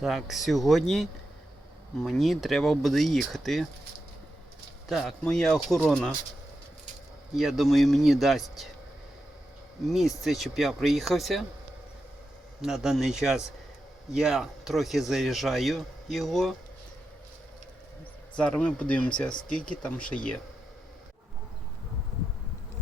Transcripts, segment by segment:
Так, сьогодні мені треба буде їхати. Так, моя охорона. Я думаю, мені дасть місце, щоб я проїхався. На даний час я трохи заряджаю його. Зараз ми подивимося, скільки там ще є.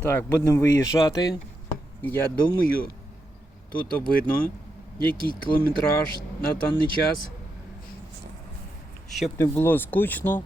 Так, будемо виїжджати. Я думаю, тут видно, який кілометраж на даний час. Щоб не було скучно,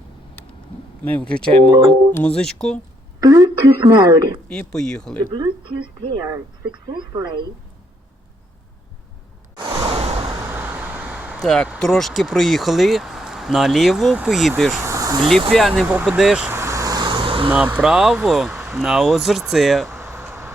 ми включаємо музичку Bluetooth mode. і The поїхали. Bluetooth pair successfully Так, трошки проїхали. Наліво поїдеш, в ліпляни попадеш. Направо на озерце.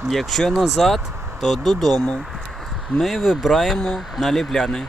Якщо назад, то додому. Ми вибираємо на ліпляни.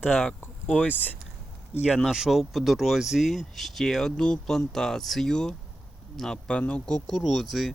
Так, ось я знайшов по дорозі ще одну плантацію, напевно, кукурудзи.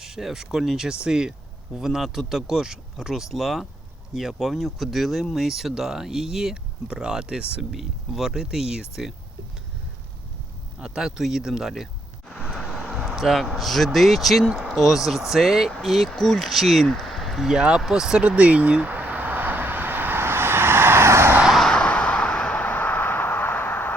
Ще в школьні часи вона тут також росла. Я пам'ятаю, ходили ми сюди її брати собі, варити їсти. А так то їдемо далі. Так, Жидичин, Озерце і Кульчин. Я посередині.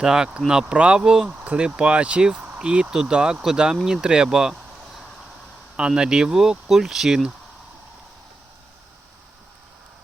Так, направо Клепачів і туди, куди мені треба. А наліво кульчин.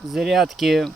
Зарядки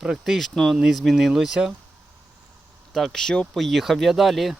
практично не змінилося. Так що поїхав я далі.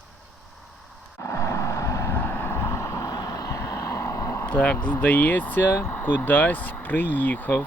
Так, здається, кудись приїхав.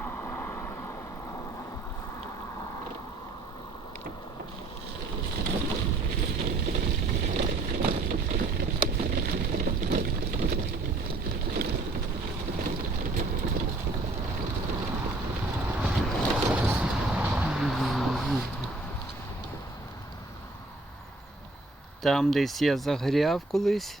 Там десь я загряв колись.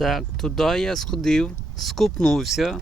Так, туди я сходив, скупнувся.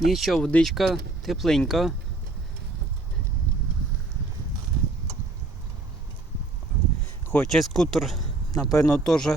Нічого, водичка тепленька. Хоче скутер, напевно, теж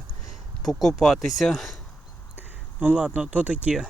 покупатися. Ну ладно, то таке.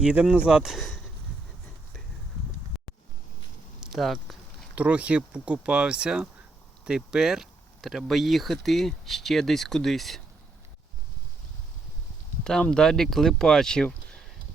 Їдемо назад. Так, трохи покупався. Тепер треба їхати ще десь кудись. Там далі Клепачів.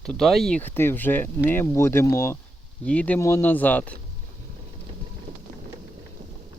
Туди їхати вже не будемо. Їдемо назад.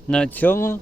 На цьому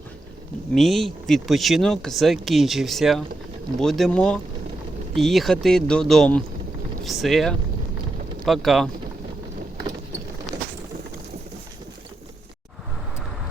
мій відпочинок закінчився. Будемо їхати додому. Все. Пока.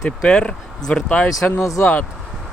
Тепер вертаюся назад.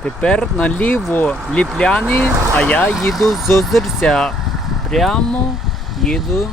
Тепер наліво ліпляни, а я їду з озерця. Прямо їду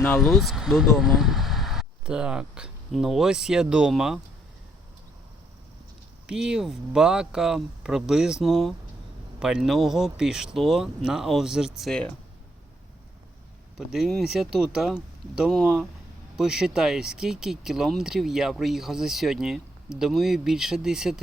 на Луцьк додому. Так, ну ось я вдома. Пів бака приблизно пального пішло на озерце. Подивимося тут. а. Дома посчитаю, скільки кілометрів я проїхав за сьогодні. Думаю, більше 10.